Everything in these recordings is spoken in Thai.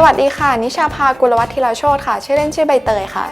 สวัสดีค่ะ นิชาภากุลวัฒน์ธีรโชตค่ะ ชื่อเล่นชื่อใบเตยค่ะ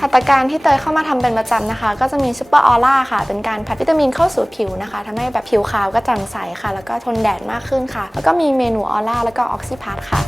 หัตถการที่เตยเข้ามาทำเป็นประจำนะคะ ก็จะมีซูเปอร์ออร่าค่ะ เป็นการพัดวิตามินเข้าสู่ผิวนะคะทำให้แบบผิวขาวกระจ่างใสค่ะ แล้วก็ทนแดดมากขึ้นค่ะ แล้วก็มีเมนูออร่าแล้วก็ออกซิพาร์ค่ะ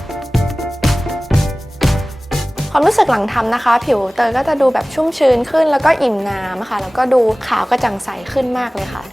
ความรู้สึกหลังทำนะคะ ผิวเตยก็จะดูแบบชุ่มชื้นขึ้น แล้วก็อิ่มน้ำค่ะ แล้วก็ดูขาวกระจ่างใสขึ้นมากเลยค่ะ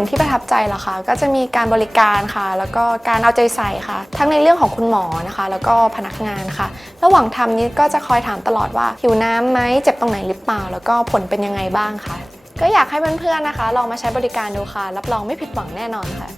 สิ่งที่ประทับใจเหรอคะก็จะมีการบริการค่ะ แล้วก็การเอาใจใส่ค่ะ ทั้งในเรื่องของคุณหมอนะคะ แล้วก็พนักงานค่ะ ระหว่างทำนี้ก็จะคอยถามตลอดว่าหิวน้ำไหมเจ็บตรงไหนหรือเปล่า แล้วก็ผลเป็นยังไงบ้างค่ะ ก็อยากให้เพื่อนๆนะคะ ลองมาใช้บริการดูค่ะ รับรองไม่ผิดหวังแน่นอนค่ะ